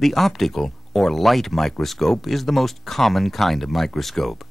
The optical or light microscope is the most common kind of microscope.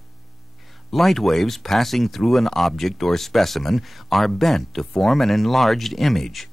Light waves passing through an object or specimen are bent to form an enlarged image.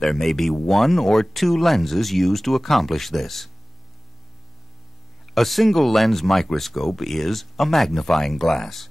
There may be one or two lenses used to accomplish this. A single lens microscope is a magnifying glass.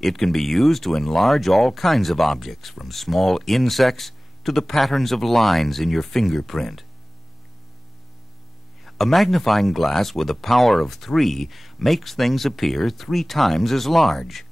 It can be used to enlarge all kinds of objects, from small insects to the patterns of lines in your fingerprint. A magnifying glass with a power of 3 makes things appear three times as large.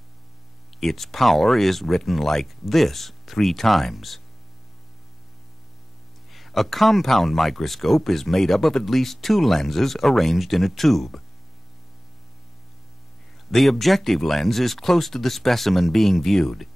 Its power is written like this, three times. A compound microscope is made up of at least two lenses arranged in a tube. The objective lens is close to the specimen being viewed.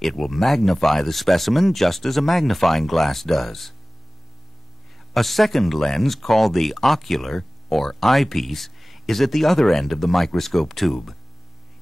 It will magnify the specimen just as a magnifying glass does. A second lens, called the ocular, or eyepiece, is at the other end of the microscope tube.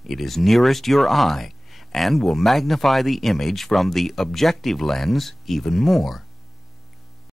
It is nearest your eye and will magnify the image from the objective lens even more.